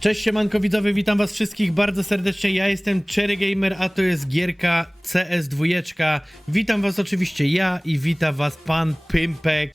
Cześć siemanko widzowie, witam was wszystkich bardzo serdecznie, ja jestem Cherry Gamer, a to jest gierka CS2. Witam was oczywiście ja i wita was pan Pimpek,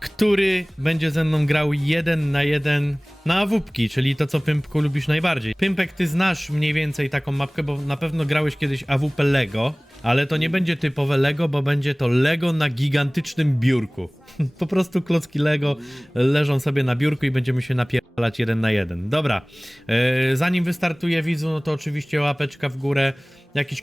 który będzie ze mną grał jeden na jeden na awupki, czyli to co Pimpku lubisz najbardziej. Pimpek, ty znasz mniej więcej taką mapkę, bo na pewno grałeś kiedyś AWP Lego, ale to nie będzie typowe Lego, bo będzie to Lego na gigantycznym biurku. Po prostu klocki Lego leżą sobie na biurku i będziemy się napierdalać jeden na jeden. Dobra, e, zanim wystartuje widzu, no to oczywiście łapeczka w górę, jakiś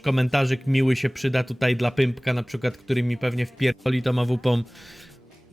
komentarzyk miły się przyda tutaj dla Pympka na przykład, który mi pewnie wpierdoli tą AWP.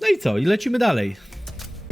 No i co? I lecimy dalej.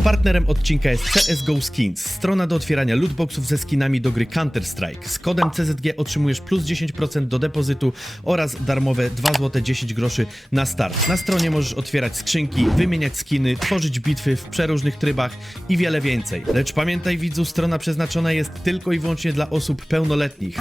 Partnerem odcinka jest CSGO Skins, strona do otwierania lootboxów ze skinami do gry Counter-Strike. Z kodem CZG otrzymujesz plus 10% do depozytu oraz darmowe 2 zł 10 groszy na start. Na stronie możesz otwierać skrzynki, wymieniać skiny, tworzyć bitwy w przeróżnych trybach i wiele więcej. Lecz pamiętaj widzu, strona przeznaczona jest tylko i wyłącznie dla osób pełnoletnich.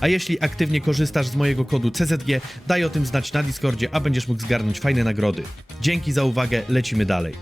A jeśli aktywnie korzystasz z mojego kodu CZG, daj o tym znać na Discordzie, a będziesz mógł zgarnąć fajne nagrody. Dzięki za uwagę, lecimy dalej.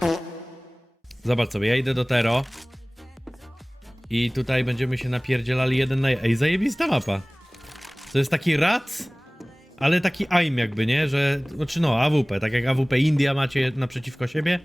Zobacz sobie, ja idę do Tero. I tutaj będziemy się napierdzielali jeden na... Ej, zajebista mapa. To jest taki rad, ale taki aim jakby, nie? Że... Znaczy no, AWP, tak jak AWP India macie naprzeciwko siebie,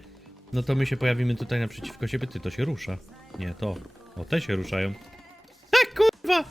no to my się pojawimy tutaj naprzeciwko siebie. Ty, to się rusza. Nie, to. O, te się ruszają. E, kurwa!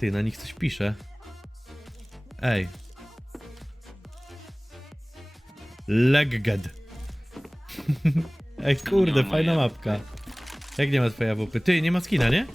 Ty, na nich coś pisze. Ej. Legged. Ej, kurde, fajna mapka. Jak nie ma twojej wupy? Ty, nie ma skina, nie?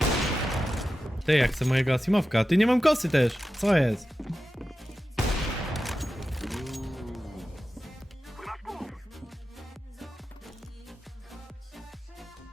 Ty, jak chcę mojego Asimowka. Ty, nie mam kosy też. Co jest?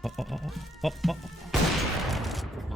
O, o, o, o, o, o.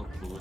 O kur...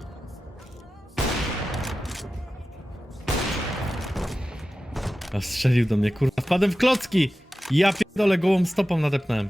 A strzelił do mnie, kurwa. Wpadłem w klocki! Ja pierdolę gołą stopą nadepnąłem.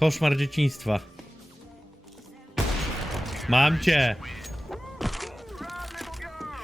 Koszmar dzieciństwa. Mam cię!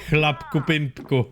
Chlapku pympku.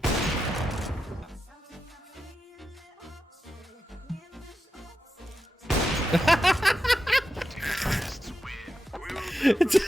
Co,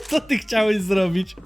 co ty chciałeś zrobić?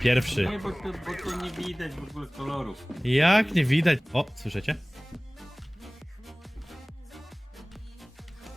Pierwszy. Nie, bo to, bo to nie widać w ogóle kolorów. Jak nie widać. O, słyszycie?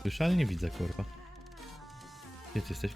Słyszę, ale nie widzę, kurwa. Gdzie ty jesteś?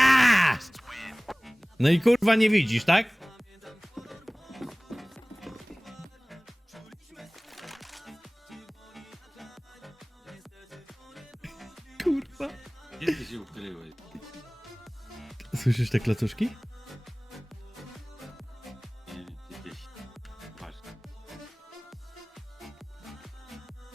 A! No i kurwa nie widzisz, tak? Kurwa. Gdzie ty się ukryłeś? Słyszysz te klacuszki?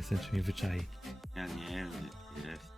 Jestem, czy mnie wyczai. Ja nie wiem, gdzie jest.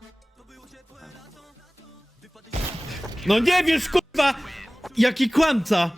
No nie wiesz, kurwa! Jaki kłamca!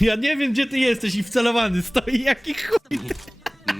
Ja nie wiem, gdzie ty jesteś i wcelowany stoi, jaki chuj!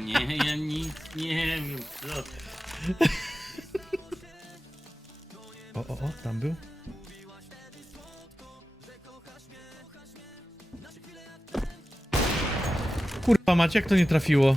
Nie, ja nic nie wiem, co? O, o, o, tam był. Kurwa macie, jak to nie trafiło?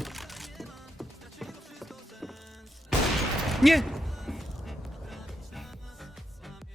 Nie!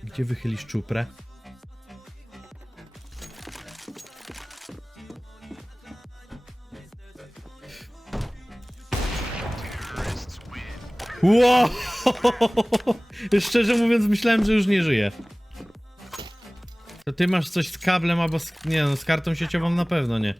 Gdzie wychylisz czuprę? Wow! Szczerze mówiąc, myślałem, że już nie żyje. To ty masz coś z kablem albo z... Nie no, z kartą sieciową na pewno nie.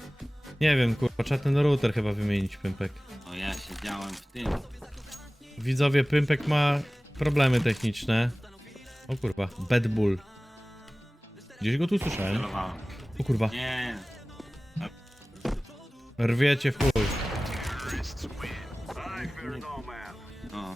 Nie wiem, kurwa, trzeba ten router chyba wymienić, Pympek. O, ja siedziałem w tym. Widzowie, Pympek ma problemy techniczne. O kurwa, Bad Bull. Gdzieś go tu słyszałem. Celowałem. O kurwa, Nie. rwiecie w chuj. O.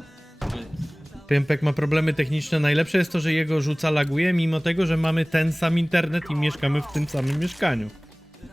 Pympek ma problemy techniczne. Najlepsze jest to, że jego rzuca laguje, mimo tego, że mamy ten sam internet i mieszkamy w tym samym mieszkaniu.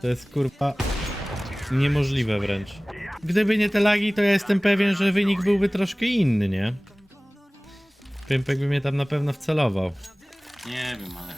To jest kurwa niemożliwe wręcz. Gdyby nie te lagi, to ja jestem pewien, że wynik byłby troszkę inny, nie? Pimpek by mnie tam na pewno wcelował. Nie wiem, ale...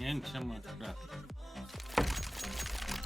Nie wiem czemu. Tak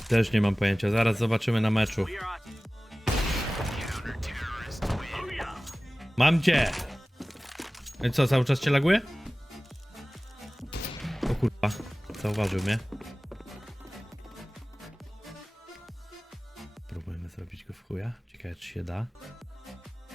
Też nie mam pojęcia, zaraz zobaczymy na meczu. Mam cię! I Co, cały czas cię laguje? O kurwa, zauważył mnie. Chuja. Ciekawe, czy się da.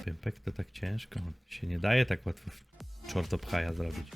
Pimpek to tak ciężko. Się nie daje tak łatwo czortopchaja zrobić.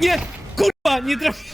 Nie! Kurwa! Nie trafi...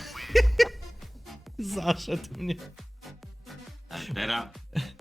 Zaszedł mnie. A teraz,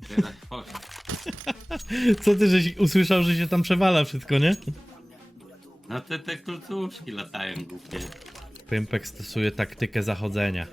teraz chodź. Co ty, żeś usłyszał, że się tam przewala wszystko, nie? No te, te kluczuszki latają głupie. Pimpek stosuje taktykę zachodzenia.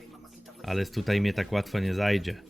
Ale tutaj mnie tak łatwo nie zajdzie.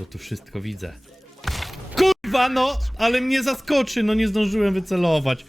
Bo tu wszystko widzę. Kurwa no! Ale mnie zaskoczy, no nie zdążyłem wycelować.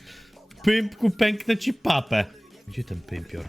Pimpku, pęknę ci papę. Gdzie ten pimpior?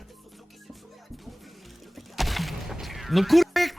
No kurwa jak...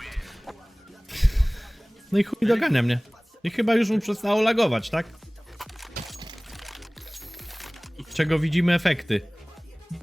No i chuj dogania mnie. I chyba już mu przestało lagować, tak? Czego widzimy efekty.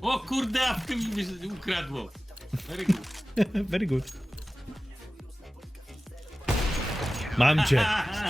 O kurde, a w tym mi się ukradło. Very good. Very good. Mam cię.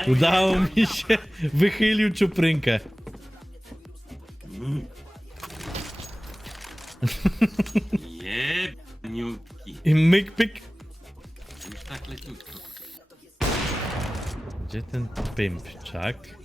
Udało mi się. Wychylił czuprynkę. Jebniutki. I myk pyk. Już tak leciutko. Gdzie ten pimpczak?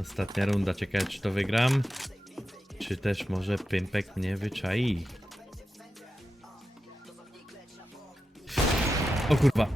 Ostatnia runda. Ciekawe, czy to wygram. Czy też może pimpek mnie wyczai? O kurwa.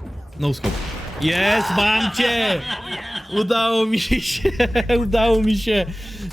No scope. Jest, mam cię! Udało mi się, udało mi się.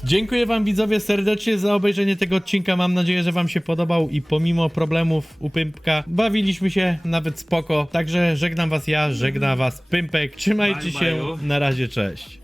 Dziękuję wam widzowie serdecznie za obejrzenie tego odcinka. Mam nadzieję, że wam się podobał i pomimo problemów u Pympka bawiliśmy się nawet spoko. Także żegnam was ja, żegna was Pympek. Trzymajcie się. Na razie, cześć.